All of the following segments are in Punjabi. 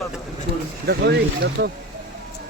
ਦੱਸੋ ਜੀ ਦੱਸੋ।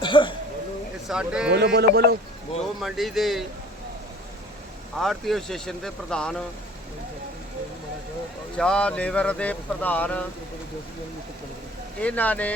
ਇਹ ਸਾਡੇ ਬੋਲੋ ਬੋਲੋ ਬੋਲੋ। ਜੋ ਮੰਡੀ ਦੇ ਆਰਤੀ ਐਸੋਸੀਏਸ਼ਨ ਦੇ ਪ੍ਰਧਾਨ ਚਾਹ ਲੇਬਰ ਦੇ ਪ੍ਰਧਾਨ ਇਹਨਾਂ ਨੇ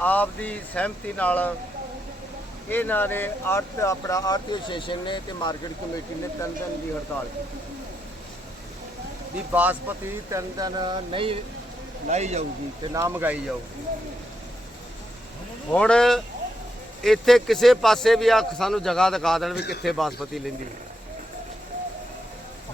ਆਪ ਦੀ ਸਹਿਮਤੀ ਨਾਲ ਇਹਨਾਂ ਨੇ ਆਰਤ ਆਪਣਾ ਆਰਤੀ ਐਸੋਸੀਏਸ਼ਨ ਨੇ ਤੇ ਮਾਰਕੀਟ ਕਮੇਟੀ ਨੇ ਤਿੰਨ ਦਿਨ ਦੀ ਹੜਤਾਲ ਕੀਤੀ। ਵੀ ਬਾਸਪਤੀ ਤਿੰਨ ਦਿਨ ਨਹੀਂ ਲਾਈ ਜਾਊਗੀ ਤੇ ਨਾ ਮੰਗਾਈ ਜਾਊਗੀ। ਹੁਣ ਇੱਥੇ ਕਿਸੇ ਪਾਸੇ ਵੀ ਆ ਸਾਨੂੰ ਜਗ੍ਹਾ ਦਿਖਾ ਦੇਣ ਵੀ ਕਿੱਥੇ ਬਾਸਪਤੀ ਲੈਂਦੀ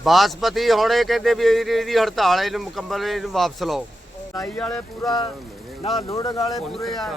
ਬਾਸਪਤੀ ਹੁਣ ਇਹ ਕਹਿੰਦੇ ਵੀ ਇਹਦੀ ਇਹਦੀ ਹੜਤਾਲ ਹੈ, ਇਹਨੂੰ ਮੁਕੰਮਲ ਇਹਨੂੰ ਵਾਪਸ ਲਓ। ਲਾਈ ਵਾਲੇ ਪੂਰਾ ਨਾ ਲੋਡਿੰਗ ਵਾਲੇ ਪੂਰੇ ਆ।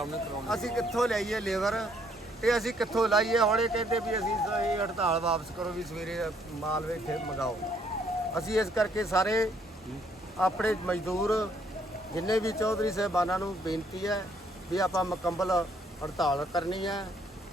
ਅਸੀਂ ਕਿੱਥੋਂ ਲਈਏ ਲੇਬਰ? ਤੇ ਅਸੀਂ ਕਿੱਥੋਂ ਲਾਈਏ? ਹੁਣ ਇਹ ਕਹਿੰਦੇ ਵੀ ਅਸੀਂ ਸ- ਇਹ ਹੜਤਾਲ ਵਾਪਸ ਕਰੋ ਵੀ ਸਵੇਰੇ ਮਾਲ ਵੀ ਇੱਥੇ ਮੰਗਾਓ। ਅਸੀਂ ਇਸ ਕਰਕੇ ਸਾਰੇ ਆਪਣੇ ਮਜ਼ਦੂਰ ਜਿੰਨੇ ਵੀ ਚੌਧਰੀ ਸਾਹਿਬਾਨਾਂ ਨੂੰ ਬੇਨਤੀ ਹੈ ਵੀ ਆਪਾਂ ਮੁਕੰਮਲ ਹੜਤਾਲ ਕਰਨੀ ਹੈ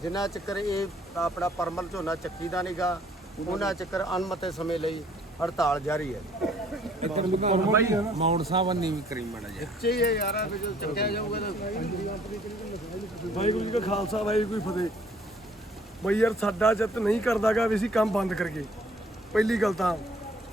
ਜਿੰਨਾ ਚੱਕਰ ਇਹ ਆਪਣਾ ਪਰਮਲ ਝੋਨਾ ਚੱਕੀ ਦਾ ਨਹੀਂਗਾ ਉਹਨਾਂ ਚੱਕਰ ਅਨਮਤੇ ਸਮੇਂ ਲਈ ਹੜਤਾਲ ਜਾਰੀ ਹੈ। ਮਾਉਂਟ ਸਾਹਿਬ ਨਹੀਂ ਵੀ ਕਰੀ ਮਾੜਾ ਜਿਹਾ। ਸੱਚੇ ਹੀ ਹੈ ਯਾਰ ਵੀ ਜਦੋਂ ਚੱਕਿਆ ਜਾਊਗਾ ਤਾਂ ਵਾਹਿਗੁਰੂ ਜੀ ਕਾ ਖਾਲਸਾ ਵਾਹਿਗੁਰੂ ਜੀ ਫਤਿਹ। ਬਈ ਯਾਰ ਸਾਡਾ ਚਿੱਤ ਨਹੀਂ ਕਰਦਾਗਾ ਵੀ ਅਸੀਂ ਕੰਮ ਬੰਦ ਕਰੀਏ। ਪਹਿਲੀ ਗੱਲ ਤਾਂ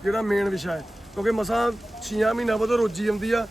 ਜਿਹੜਾ ਮੇਨ ਵਿਸ਼ਾ ਹੈ ਕਿਉਂਕਿ ਮਸਾਂ 6 ਮਹੀਨਾ ਬਾਅਦ ਰੋਜੀ ਆਉਂਦੀ ਆ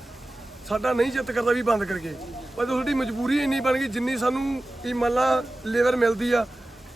ਸਾਡਾ ਨਹੀਂ ਚਿੱਤ ਕਰਦਾ ਵੀ ਬੰਦ ਕਰਕੇ। ਪਰ ਸਾਡੀ ਮਜਬੂਰੀ ਇੰਨੀ ਬਣ ਗਈ, ਜਿੰਨੀ ਸਾਨੂੰ ਕੀ ਮੰਨ ਲੇਬਰ ਮਿਲਦੀ ਆ,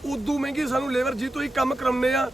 ਉਦੋਂ ਮਹਿੰਗੀ ਸਾਨੂੰ ਲੇਬਰ ਜੀ ਤੋਂ ਹੀ ਕੰਮ ਕਰਾਉਂਦੇ ਆ,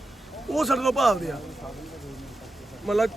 ਉਹ ਸਾਡੇ ਤੋਂ ਭਾਲਦੇ ਆ। ਮਤਲਬ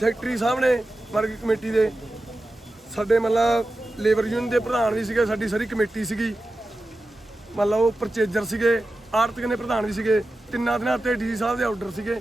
ਸੈਕਟਰੀ ਸਾਹਮਣੇ ਵਰਗ ਕਮੇਟੀ ਦੇ, ਸਾਡੇ ਮਤਲਬ ਲੇਬਰ ਯੂਨੀਅਨ ਦੇ ਪ੍ਰਧਾਨ ਵੀ ਸੀਗੇ, ਸਾਡੀ ਸਾਰੀ ਕਮੇਟੀ ਸੀਗੀ। ਮਤਲਬ ਉਹ ਪਰਚੇਜਰ ਸੀਗੇ, ਆੜਤਕ ਨੇ ਪ੍ਰਧਾਨ ਵੀ ਸੀਗੇ, ਤਿੰਨਾਂ ਦਿਨਾਂ ਤੇ ਡੀਸੀ ਸਾਹਿਬ ਦੇ ਆਰਡਰ ਸੀਗੇ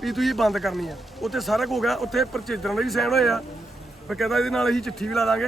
ਵੀ ਤੁਸੀਂ ਬੰਦ ਕਰਨੀ ਆ। ਉੱਥੇ ਸਾਰਾ ਕੁਝ ਹੋ ਗਿਆ, ਉੱਥੇ ਪਰਚੇਜਰਾਂ ਦੇ ਵੀ ਸਾਈਨ ਹੋਏ ਆ ਫਿਰ ਕਹਿੰਦਾ ਇਹਦੇ ਨਾਲ ਅਸੀਂ ਚਿੱਠੀ ਵੀ ਲਾ ਦਾਂਗੇ।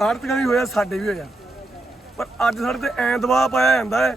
ਆੜਤਕਾਂ ਵੀ ਹੋਇਆ, ਸਾਡੇ ਵੀ ਹੋਇਆ। ਪਰ ਅੱਜ ਸਾਡੇ ਤੇ ਐਂ ਦਬਾਅ ਪਾਇਆ ਜਾਂਦਾ ਹੈ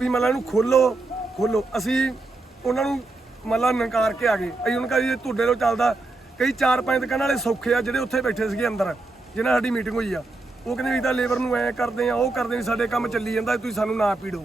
ਵੀ ਮਤਲਬ ਇਹਨੂੰ ਖੋਲੋ ਖੋਲੋ। ਅਸੀਂ ਉਹਨਾਂ ਨੂੰ ਮਤਲਬ ਨਕਾਰ ਕੇ ਆ ਗਏ। ਅਸੀਂ ਉਹਨਾਂ ਕਹਿੰਦੇ ਤੁਹਾਡੇ ਤੋਂ ਚੱਲਦਾ। ਕਈ ਚਾਰ ਪੰਜ ਦੁਕਾਨਾਂ ਵਾਲੇ ਸੌਖੇ ਆ ਜਿਹੜੇ ਉੱਥੇ ਬੈਠੇ ਸੀਗੇ ਅੰਦਰ ਜਿਹਨਾਂ ਸਾਡੀ ਮੀਟਿੰਗ ਹੋਈ ਆ। ਉਹ ਕਹਿੰਦੇ ਵੀ ਤਾਂ ਲੇਬਰ ਨੂੰ ਐ ਕਰਦੇ ਆ, ਉਹ ਕਰਦੇ ਨਹੀਂ ਸਾਡੇ ਕੰਮ ਚੱਲੀ ਜਾਂਦਾ, ਤੁਸੀਂ ਸਾਨੂੰ ਨਾ ਪੀੜੋ।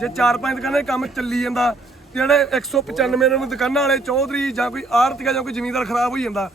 ਜੇ ਚਾਰ ਪੰਜ ਦੁਕਾਨਾਂ ਕੰਮ ਚੱਲੀ ਜਾਂਦਾ ਜਿਹੜੇ 195 ਨੰਬਰ ਦੁਕਾਨਾਂ ਵਾਲੇ ਚੌਧਰੀ ਜਾਂ ਕੋਈ ਆੜਤੀਆ ਜਾਂ ਕੋਈ ਜ਼ਮੀਨਦਾਰ ਖਰਾਬ ਹੋਈ ਜਾਂਦਾ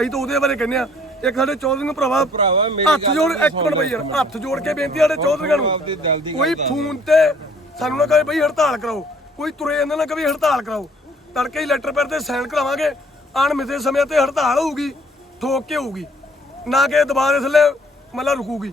ਅਸੀਂ ਤਾਂ ਉਹਦੇ ਬਾਰੇ ਕਹਿੰਦੇ ਆ ਇੱਕ ਸਾਡੇ ਚੌਧਰੀ ਨੂੰ ਭਰਾਵਾ ਭਰਾਵਾ ਮੇਰੀ ਹੱਥ ਜੋੜ ਇੱਕ ਮਿੰਟ ਬਈ ਯਾਰ ਹੱਥ ਜੋੜ ਕੇ ਬੇਨਤੀ ਸਾਡੇ ਚੌਧਰੀਆਂ ਨੂੰ ਕੋਈ ਫੋਨ ਤੇ ਸਾਨੂੰ ਨਾ ਕਹੇ ਬਈ ਹੜਤਾਲ ਕਰਾਓ। ਕੋਈ ਤੁਰੇ ਜਾਂਦਾ ਨਾ ਕਹੇ ਹੜਤਾਲ ਕਰਾਓ। ਤੜਕੇ ਹੀ ਲੈਟਰ ਪੈਰ ਤੇ ਸਾਈਨ ਕਰਾਵਾਂਗੇ ਅਣਮਿੱਥੇ ਸਮੇਂ ਤੇ ਹੜਤਾਲ ਹੋਊਗੀ ਠੋਕ ਕੇ ਹੋਊਗੀ। ਨਾ ਕਿ ਦਬਾਅ ਦੇ ਥੱਲੇ ਮਤਲਬ ਰੁਕੂਗੀ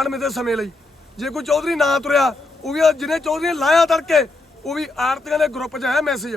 ਅਣਮਿੱਥੇ ਸਮੇਂ ਲਈ। ਜੇ ਕੋਈ ਚੌਧਰੀ ਨਾ ਤੁਰਿਆ ਉਹ ਵੀ ਜਿਹਨੇ ਚੌਧਰੀ ਨੇ ਲਾਇਆ ਤੜਕੇ ਉਹ ਵੀ ਆੜਤੀਆਂ ਦੇ ਗਰੁੱਪ 'ਚ ਆਇਆ ਮੈਸੇਜ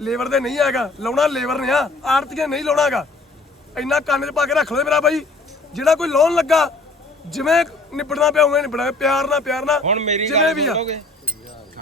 ਲੇਬਰ ਦੇ ਨਹੀਂ ਆਏਗਾ ਲਾਉਣਾ ਲੇਬਰ ਨੇ ਆ ਆੜਤੀਆਂ ਨਹੀਂ ਲਾਉਣਾਗਾ। ਇੰਨਾ ਕੰਨ 'ਚ ਪਾ ਕੇ ਰੱਖ ਲਓ ਮੇਰਾ ਬਾਈ। ਜਿਹੜਾ ਕੋਈ ਲੋਨ ਲੱਗਾ ਜਿਵੇਂ ਨਿਬੜਨਾ ਪਿਆ ਉਵੇਂ ਨਿਬੜਾਂਗੇ ਪਿਆਰ ਨਾਲ ਪਿਆਰ ਨਾਲ ਹੁਣ ਮੇਰੀ ਗੱਲ ਸੁਣੋਗੇ?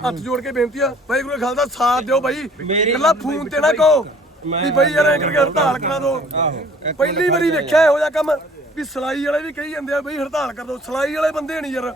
ਹੱਥ ਜੋੜ ਕੇ ਬੇਨਤੀ ਆ ਬਾਈ ਗੁਰੂ ਖਾਲਸਾ ਸਾਥ ਦਿਓ ਬਾਈ। ਇਕੱਲਾ ਫੋਨ ਤੇ ਨਾ ਕਹੋ ਵੀ ਬਾਈ ਯਾਰ ਐਂ ਕਰਕੇ ਹੜਤਾਲ ਕਰਾ ਦਿਓ ਆਹੋ ਪਹਿਲੀ ਵਾਰੀ ਵੇਖਿਆ ਇਹੋ ਜਿਹਾ ਕੰਮ ਵੀ ਸਲਾਈ ਵਾਲੇ ਵੀ ਕਹੀ ਜਾਂਦੇ ਆ ਬਈ ਹੜਤਾਲ ਕਰ ਦਿਓ ਸਲਾਈ ਵਾਲੇ ਬੰਦੇ ਨਹੀਂ ਯਾਰ।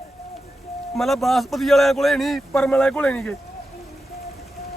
ਮਤਲਬ ਬਾਸਪਤੀ ਵਾਲਿਆਂ ਕੋਲੇ ਨਹੀਂ ਪਰਮ ਵਾਲਿਆਂ ਕੋਲੇ ਨਹੀਂ ਗਏ।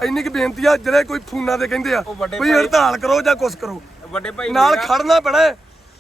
ਇੰਨੀ ਕੁ ਬੇਨਤੀ ਆ ਜਿਹੜੇ ਕੋਈ ਫੋਨਾਂ ਤੇ ਕਹਿੰਦੇ ਆ ਵੱਡੇ ਹੜਤਾਲ ਕਰੋ ਜਾਂ ਕੁਛ ਕਰੋ। ਵੱਡੇ ਭਾਈ ਨਾਲ ਖੜਨਾ ਪੈਣਾ ਹੈ।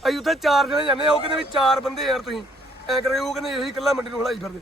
ਅਸੀਂ ਉੱਥੇ ਚਾਰ ਜਣੇ ਜਾਂਦੇ ਆ ਉਹ ਕਹਿੰਦੇ ਵੀ ਚਾਰ ਬੰਦੇ ਯਾਰ ਤੁਸੀਂ। ਐ ਕਰੇ ਉਹ ਕਹਿੰਦੇ ਇਹੀ ਇਕੱਲਾ ਮੰਡੀ ਨੂੰ ਹਲਾਈ ਫਿਰਦੇ।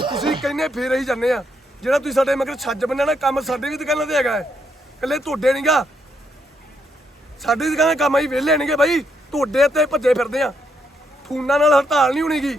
ਤੁਸੀਂ ਕਹਿੰਦੇ ਫੇਰ ਅਸੀਂ ਜਾਂਦੇ ਆ ਜਿਹੜਾ ਤੁਸੀਂ ਸਾਡੇ ਮਗਰ ਛੱਜ ਬੰਨਣਾ ਨਾ ਕੰਮ ਸਾਡੇ ਵੀ ਦੁਕਾਨਾਂ ਤੇ ਹੈਗਾ ਹੈ। ਇਕੱਲੇ ਤੁਹਾਡੇ ਨਹੀਂਗਾ ਸਾਡੀ ਦੁਕਾਨਾਂ ਕੰਮ ਅਸੀਂ ਵਿਹਲੇ ਨਹੀਂਗੇ ਬਾਈ। ਤੁਹਾਡੇ ਤੇ ਭੱਜੇ ਫਿਰਦੇ ਆ ਫੋਨਾਂ ਨਾਲ ਹੜਤਾਲ ਨਹੀਂ ਹੋਣੀਗੀ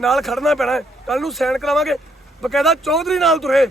ਨਾਲ ਖੜਨਾ ਪੈਣਾ ਕੱਲ ਨੂੰ ਸਾਈਨ ਕਰਾਵਾਂਗੇ। ਬਕਾਇਦਾ ਚੌਧਰੀ ਨਾਲ ਤੁਰੇ।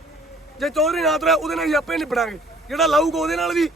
ਜੇ ਚੌਧਰੀ ਨਾ ਤੁਰਿਆ ਉਹਦੇ ਨਾਲ ਹੀ ਆਪੇ ਨਿਬੜਾਂਗੇ। ਜਿਹੜਾ ਲਾਊਗਾ ਉਹਦੇ ਨਾਲ ਵੀ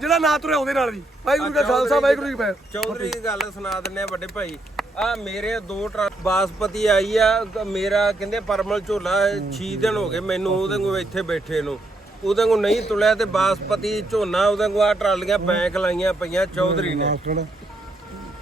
ਜਿਹੜਾ ਨਾ ਤੁਰਿਆ ਉਹਦੇ ਨਾਲ ਵੀ। ਵਾਹਿਗੁਰੂ ਕਾ ਖਾਲਸਾ ਵਾਹਿਗੁਰੂ ਜੀ ਕੀ ਫਤਿਹ। ਚੌਧਰੀ ਦੀ ਗੱਲ ਸੁਣਾ ਦਿੰਨੇ ਆ ਵੱਡੇ ਭਾਈ। ਆ ਮੇਰੇ ਦੋ ਟਰੱਕ ਬਾਸਪਤੀ ਆਈ ਆ ਮੇਰਾ ਕਹਿੰਦੇ ਪਰਮਲ ਝੋਲਾ 6 ਦਿਨ ਹੋ ਗਏ ਮੈਨੂੰ ਉਹਦੇ ਕੋਲ ਇੱਥੇ ਬੈਠੇ ਨੂੰ। ਉਹਦੇ ਕੋਲ ਨਹੀਂ ਤੁਲਿਆ ਤੇ ਬਾਸਪਤੀ ਝੋਨਾ ਉਹਦੇ ਕੋਲ ਆ ਟਰਾਲੀਆਂ ਬੈਂਕ ਲਾਈਆਂ ਪਈਆਂ ਚੌਧਰੀ ਨੇ।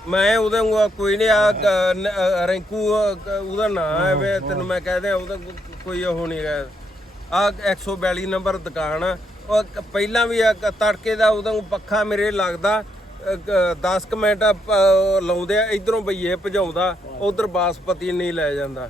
ਮੈਂ ਉਹਦੇ ਕੋਲ ਕੋਈ ਨਹੀਂ ਆ ਰੈਂਕੂ ਅ, ਕ- ਉਹਦਾ ਨਾਂ ਹੈ ਵੇ ਤੈਨੂੰ ਮੈਂ ਕਹਿ ਦਿਆਂ ਉਹਦਾ ਕੋ- ਕੋਈ ਉਹ ਨਹੀਂ ਹੈ ਆ 142 ਨੰਬਰ ਦੁਕਾਨ ਆ। ਉਹ ਕ- ਪਹਿਲਾਂ ਵੀ ਆ ਤੜਕੇ ਦਾ ਉਹਦਾ ਪੱਖਾ ਮੇਰੇ ਲੱਗਦਾ 10 ਕੁ ਮਿੰਟ ਲਾਉਂਦੇ ਆ ਇਧਰੋਂ ਬਈਏ ਭਜਾਉਂਦਾ ਉਧਰ ਬਾਸਪਤੀ ਨਹੀਂ ਲੈ ਜਾਂਦਾ।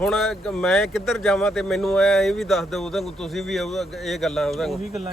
ਹੁਣ ਮੈਂ ਕਿੱਧਰ ਜਾਵਾਂ ਤੇ ਮੈਨੂੰ ਐ ਇਹ ਵੀ ਦੱਸ ਦਿਓ ਉਹਦੇ ਤੁਸੀਂ ਵੀ ਇਹ ਗੱਲਾਂ ਉਹਦੇ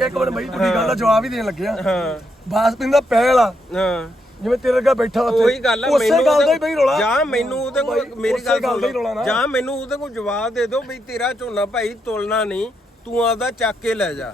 ਇੱਕ ਮਿੰਟ ਬਾਈ ਤੁਹਾਡੀ ਗੱਲ ਦਾ ਜਵਾਬ ਹੀ ਦੇਣ ਲੱਗਿਆ। ਹਾਂ। ਬਾਸ ਪਿੰਦਾ ਪਹਿਲ ਆ। ਹਾਂ। ਜਿਵੇਂ ਤੇਰੇ ਅੱਗੇ ਬੈਠਾ ਉੱਥੇ ਉਹੀ ਗੱਲ ਆ ਉਸੇ ਮੈਨੂੰ ਗੱਲ ਦਾ ਹੀ ਬਈ ਰੋਲਾ। ਜਾਂ ਮੈਨੂੰ ਉਹਦੇ ਕੋਲ ਬਾਈ, ਮੇਰੀ ਗੱਲ ਸੁਣ ਦਾ ਹੀ ਰੌਲਾ ਲਓ। ਨਾ। ਜਾਂ ਮੈਨੂੰ ਉਹਦੇ ਕੋਲ ਜਵਾਬ ਦੇ ਦਿਓ ਵੀ ਤੇਰਾ ਝੋਨਾ ਭਾਈ ਤੁਲਣਾ ਨਹੀਂ ਤੂੰ ਆਪਦਾ ਚੱਕ ਕੇ ਲੈ ਜਾ।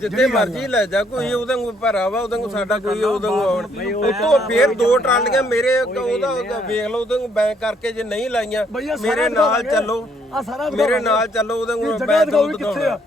ਜਿੱਥੇ ਮਰਜ਼ੀ ਲੈ ਜਾ। ਕੋਈ ਉਹਦੇ ਨੂੰ ਭਰਾ ਵਾ ਉਹਦੇ ਨੂੰ ਸਾਡਾ ਕੋਈ ਉਹਦੇ ਨੂੰ ਉਤੋਂ ਫੇਰ ਦੋ ਟਰਾਲੀਆਂ ਮੇਰੇ ਉਹਦਾ ਉਹਦਾ ਵੇਖ ਲਓ ਉਹਦੇ ਨੂੰ ਬੈਕ ਕਰਕੇ ਜੇ ਨਹੀਂ ਲਾਈਆਂ ਮੇਰੇ ਨਾਲ। ਚੱਲੋ। ਆ ਸਾਰਾ ਮੇਰੇ ਨਾਲ ਚੱਲੋ ਉਹਦੇ ਨੂੰ ਬੈਕ ਦੋ ਕਿੱਥੇ ਆ।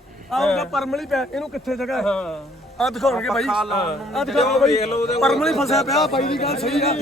ਪਰਮਲੀ ਪਿਆ ਇਹਨੂੰ ਕਿੱਥੇ ਜਗ੍ਹਾ ਹੈ? ਹਾਂ। ਆ ਦਿਖਾਉਣਗੇ ਬਾਈ। ਆ ਦਿਖਾਓ ਬਾਈ। ਪਰਮਲੀ ਫਸਿਆ ਪਿਆ ਬਾਈ ਦੀ ਗੱਲ ਸਹੀ ਆ।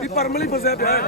ਵੀ ਪਰਮਲੀ ਫਸਿਆ ਪਿਆ। ਹੈ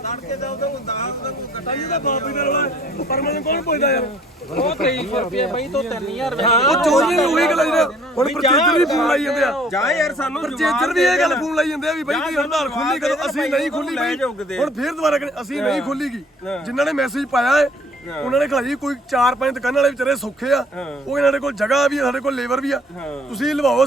ਤੜਕੇ ਦਾ ਉਹਦੇ ਨੂੰ ਦਾਲ ਉਹਦੇ ਨੂੰ ਕੱਟਾ ਤਾਈ ਦਾ ਬਾਪ ਹੀ ਦਾ ਰੋਲਾ ਪਰਮਲ ਨੂੰ ਕੌਣ ਪੁੱਛਦਾ ਯਾਰ? ਉਹ 2300 ਰੁਪਏ ਬਈ ਤੋਂ 3000 ਰੁਪਏ ਉਹ ਵੀ ਉਹੀ ਗੱਲ ਜਿਹੜੇ ਹੁਣ ਪ੍ਰਚੇਜਰ ਵੀ ਫੋਨ ਲਾਈ ਜਾਂਦੇ ਆ। ਜਾ ਯਾਰ ਸਾਨੂੰ ਪ੍ਰਚੇਜਰ ਵੀ ਇਹ ਗੱਲ ਫੋਨ ਲਾਈ ਜਾਂਦੇ ਆ ਵੀ ਬਾਈ ਤੁਸੀਂ ਹੜਤਾਲ ਖੋਲੀ ਕਰੋ ਅਸੀਂ ਨਹੀਂ ਖੋਲੀ ਬਾਈ। ਹੁਣ ਫੇਰ ਦੁਬਾਰਾ ਅਸੀਂ ਨਹੀਂ ਖੋਲੀਗੀ। ਜਿਨ੍ਹਾਂ ਨੇ ਮੈਸੇਜ ਪਾਇਆ ਹੈ ਉਹਨਾਂ ਨੇ ਖਲਾਈ ਕੋਈ 4-5 ਦੁਕਾਨਾਂ ਵਾਲੇ ਵਿਚਾਰੇ ਸੌਖੇ ਆ। ਉਹ ਇਹਨਾਂ ਦੇ ਕੋਲ ਜਗ੍ਹਾ ਵੀ ਆ ਸਾਡੇ ਕੋਲ ਲੇਬਰ ਵੀ ਆ। ਤੁਸੀਂ ਲਵਾਓ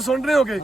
ਸੁਣ ਰਹੇ ਹੋਗੇ।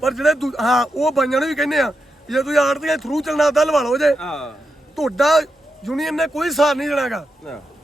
ਪਰ ਜਿਹੜੇ ਦੂ- ਹਾਂ ਉਹ ਬਾਈਆਂ ਨੂੰ ਵੀ ਕਹਿੰਦੇ ਆ ਜੇ ਤੁਸੀਂ ਆੜਤੀਆਂ ਥਰੂ ਚੱਲਣਾ ਤਾਂ ਲਵਾ ਲਓ ਜੇ। ਹਾਂ। ਤੁਹਾਡਾ ਯੂਨੀਅਨ ਨੇ ਕੋਈ ਸਾਰ ਨਹੀਂ ਦੇਣਾਗਾ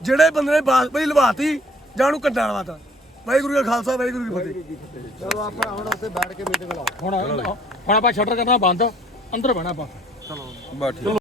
ਜਿਹੜੇ ਬੰਦੇ ਨੇ ਬਾਸ ਬਈ ਲਵਾਤੀ ਜਾਂ ਉਹਨੂੰ ਕੰਡਾ ਲਵਾਤਾ। ਵਾਹਿਗੁਰੂ ਜੀ ਕਾ ਖਾਲਸਾ ਵਾਹਿਗੁਰੂ ਜੀ ਕੀ ਫਤਿਹ। ਚਲੋ ਆਪਾਂ ਹੁਣ ਉੱਥੇ ਬੈਠ ਕੇ ਮੀਟਿੰਗ ਲਾਓ ਹੁਣ ਹੁਣ ਆਪਾਂ ਸ਼ਟਰ ਕਰਨਾ ਬੰਦ ਅੰਦਰ ਬਹਿਣਾ ਆਪਾਂ। ਬਾ ਠੀਕ